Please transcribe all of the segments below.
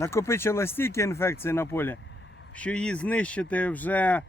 накопичила стільки інфекцій на полі, що її знищити вже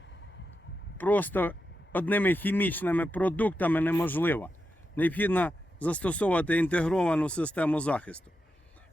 просто одними хімічними продуктами неможливо. Необхідно застосовувати інтегровану систему захисту,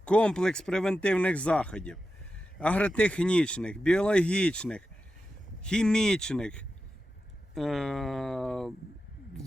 комплекс превентивних заходів, агротехнічних, біологічних, хімічних, е-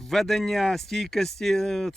введення стійкості е,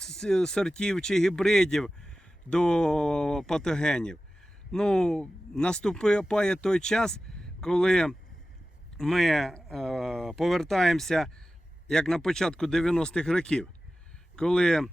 сортів чи гібридів до патогенів. Ну, наступає той час, коли ми е, повертаємося як на початку 90-х років, коли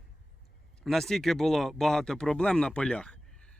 настільки було багато проблем на полях,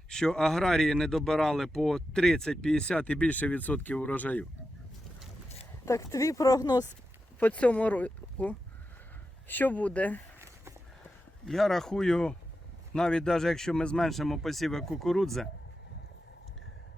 що аграрії не добирали по 30, 50 і більше відсотків урожаю. Так, твій прогноз по цьому року. Що буде? Я рахую, навіть навіть якщо ми зменшимо посіви кукурудзи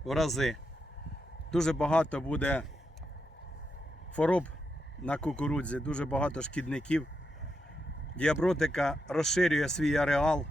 в рази, дуже багато буде хвороб на кукурудзі, дуже багато шкідників. Діабротика розширює свій ареал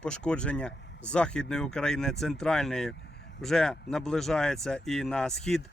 пошкодження Західної України, центральної, вже наближається і на схід,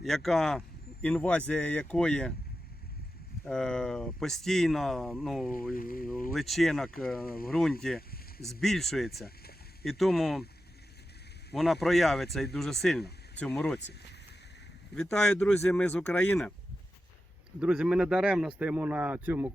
яка інвазія якої е, постійно ну, личинок е, в ґрунті збільшується. І тому вона проявиться і дуже сильно в цьому році. Вітаю, друзі! Ми з України. Друзі, ми не даремно стоїмо на цьому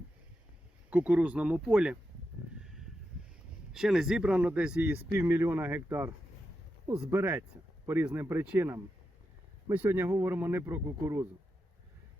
кукурузному полі. Ще не зібрано десь її з півмільйона гектар. Ну, збереться по різним причинам. Ми сьогодні говоримо не про кукурузу.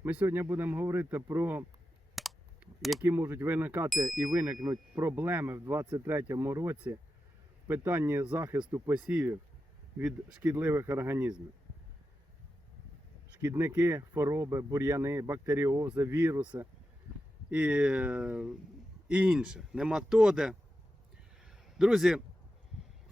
Ми сьогодні будемо говорити про які можуть виникати і виникнуть проблеми в 2023 році в питанні захисту посівів від шкідливих організмів. Шкідники, хвороби, бур'яни, бактеріози, віруси і, і інше. Нематоди. Друзі,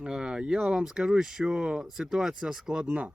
е, я вам скажу, що ситуація складна.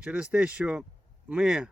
Через те, що ми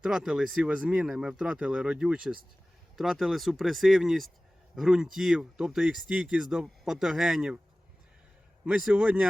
втратили сівозміни, ми втратили родючість, втратили супресивність ґрунтів, тобто їх стійкість до патогенів. Ми сьогодні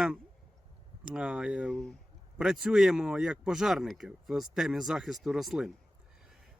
працюємо як пожарники в темі захисту рослин.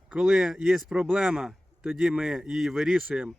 Коли є проблема, тоді ми її вирішуємо.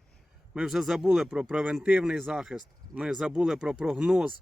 Ми вже забули про превентивний захист, ми забули про прогноз.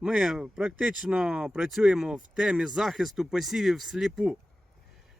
Ми практично працюємо в темі захисту посівів сліпу.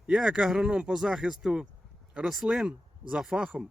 Я, як агроном по захисту рослин за фахом,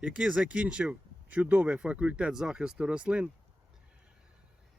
який закінчив чудовий факультет захисту рослин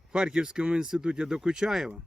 в Харківському інституті Докучаєва.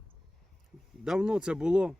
Давно це було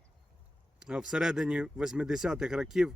всередині 80-х років.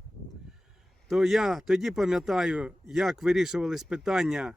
То я тоді пам'ятаю, як вирішувались питання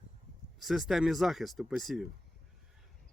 в системі захисту посівів.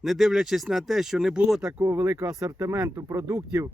Не дивлячись на те, що не було такого великого асортименту продуктів,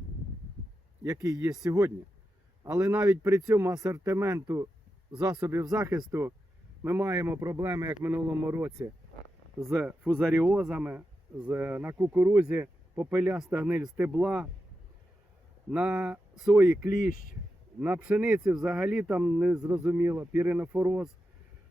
який є сьогодні. Але навіть при цьому асортименту засобів захисту ми маємо проблеми, як в минулому році, з фузаріозами, на кукурузі попеляста гниль стебла, на сої кліщ, на пшениці взагалі там не зрозуміло, піренофороз,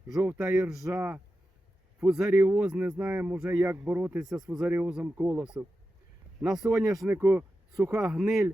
жовта іржа, фузаріоз, не знаємо вже, як боротися з фузаріозом колосу. На соняшнику суха гниль,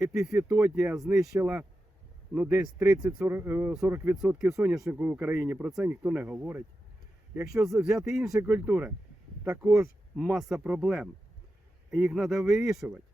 епіфітотія знищила ну, десь 30-40% соняшнику в Україні. Про це ніхто не говорить. Якщо взяти інші культури, також маса проблем. Їх треба вирішувати.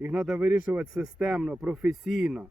Їх треба вирішувати системно, професійно.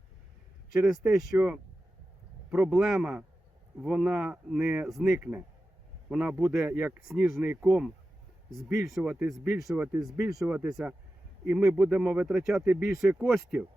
Через те, що проблема вона не зникне. Вона буде як сніжний ком збільшувати, збільшувати, збільшуватися. І ми будемо витрачати більше коштів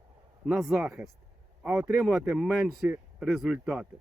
на захист, а отримувати менші результати.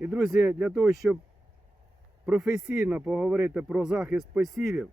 І, друзі, для того, щоб професійно поговорити про захист посівів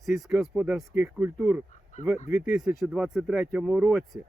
сільськогосподарських культур в 2023 році,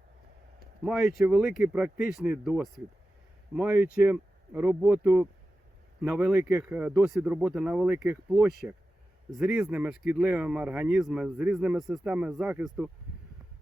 маючи великий практичний досвід, маючи роботу на великих е, досвід роботи на великих площах з різними шкідливими організмами, з різними системами захисту,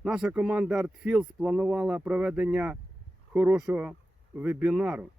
наша команда ArtFields планувала проведення хорошого вебінару.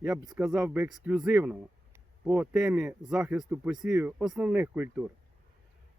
Я б сказав би ексклюзивного по темі захисту посівів основних культур.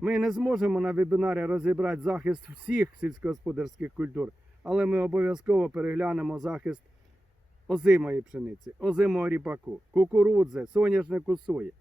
Ми не зможемо на вебінарі розібрати захист всіх сільськогосподарських культур, але ми обов'язково переглянемо захист озимої пшениці, озимого ріпаку, кукурудзи, соняшнику сої.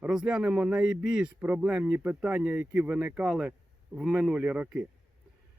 Розглянемо найбільш проблемні питання, які виникали в минулі роки.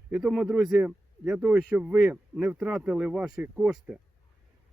І тому, друзі, для того, щоб ви не втратили ваші кошти,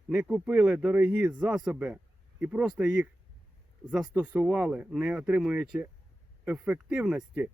не купили дорогі засоби і просто їх застосували, не отримуючи ефективності,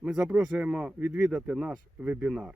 ми запрошуємо відвідати наш вебінар.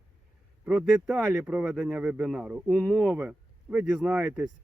Про деталі проведення вебінару, умови ви дізнаєтесь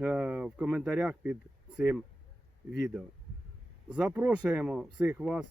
е, в коментарях під цим відео. Запрошуємо всіх вас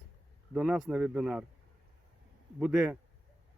до нас на вебінар. Буде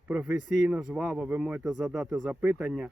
професійно, жваво, ви можете задати запитання.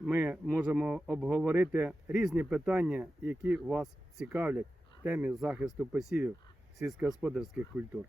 Ми можемо обговорити різні питання, які вас цікавлять в темі захисту посівів сільськогосподарських культур.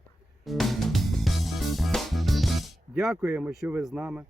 Дякуємо, що ви з нами.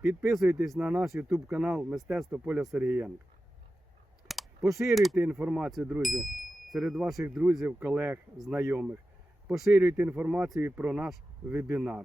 Підписуйтесь на наш YouTube канал Мистецтво Поля Сергієнка. Поширюйте інформацію, друзі, серед ваших друзів, колег, знайомих. Поширюйте інформацію про наш вебінар.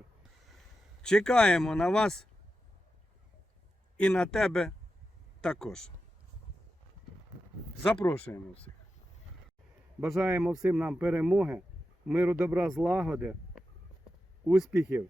Чекаємо на вас і на тебе також. Запрошуємо всіх. Бажаємо всім нам перемоги, миру, добра, злагоди, успіхів.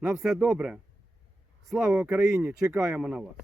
На все добре. Слава Україні! Чекаємо на вас!